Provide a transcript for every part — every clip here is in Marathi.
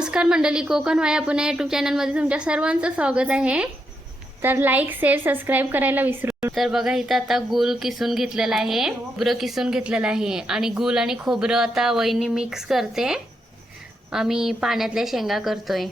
नमस्कार मंडळी कोकण वाया पुणे यूट्यूब चॅनलमध्ये तुमच्या सर्वांचं स्वागत आहे. तर लाईक शेअर सबस्क्राईब करायला विसरू तर बघा इथं आता गुल किसून घेतलेला आहे खोबरं किसून घेतलेलं आहे. आणि गुल आणि खोबरं आता वहिनी मिक्स करते. आम्ही पाण्यातल्या शेंगा करतोय.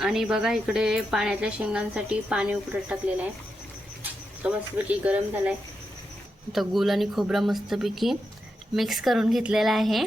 आणि बघा इकडे पाण्यातल्या शेंगांसाठी पाणी उकडत टाकलेलं आहे. तो मस्तपैकी गरम झालाय. तर गुल आणि खोबरं मस्तपैकी मिक्स करून घेतलेला आहे.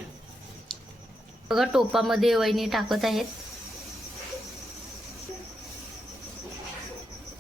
बघा टोपामध्ये वहिनी टाकत आहेत.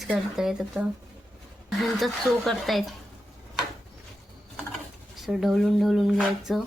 करतायत आता. ह्यांचा चो करतायत. असं ढवलून ढवलून घ्यायचं.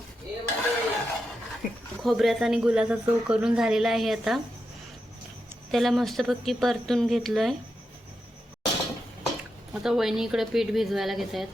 खोबऱ्याचा आणि गुलाचा चो करून झालेला आहे आता. त्याला मस्तपैकी परतून घेतलंय. आता वहिनी इकडे पीठ भिजवायला घेत आहेत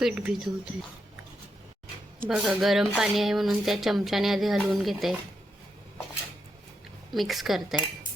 पीठ भिजवत. आहे बघा गरम पाणी आहे म्हणून त्या चमच्याने आधी हलवून घेत. आहेत मिक्स करतायत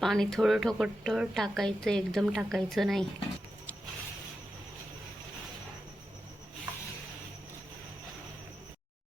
पाणी थोडं ठोकट टाकायचं एकदम टाकायचं नाही.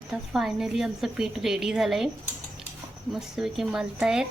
आता फायनली आमचं पीठ रेडी झालंय. मस्तपैकी मलतायत.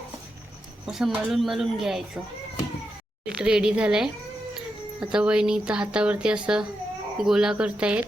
असं मलून मलून घ्यायचं. पीठ रेडी झालंय. आता वहिनी इथं हातावरती असं गोला करतायत.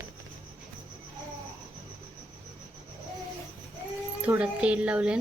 थोडं तेल लावले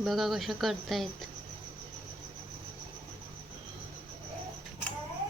बघा कशा करतायत.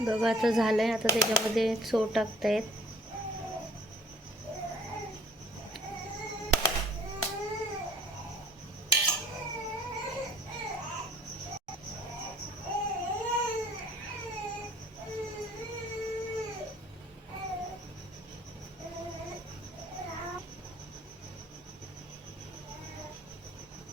बघा आता झालंय. आता त्याच्यामध्ये चो टाकतायत.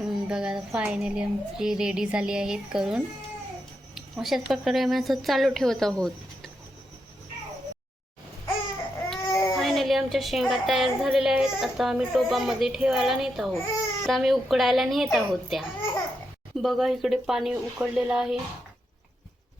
बघा फायनली आमची रेडी झाली आहेत करून. अशाच प्रकारे आम्ही असं चालू ठेवत आहोत. फायनली आमच्या शेंगा तयार झालेल्या आहेत. आता आम्ही टोपामध्ये ठेवायला नेत आहोत. आता आम्ही उकडायला नेत आहोत त्या. बघा इकडे पाणी उकडलेलं आहे.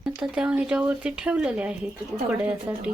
आता त्या ह्याच्यावरती ठेवलेले आहेत उकडायसाठी.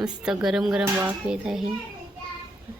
मस्त गरम गरम वाफ येत आहे.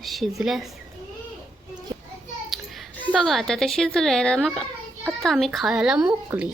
शिजल्यास बघा आता ते शिजले मग आता आम्ही खायला मोकली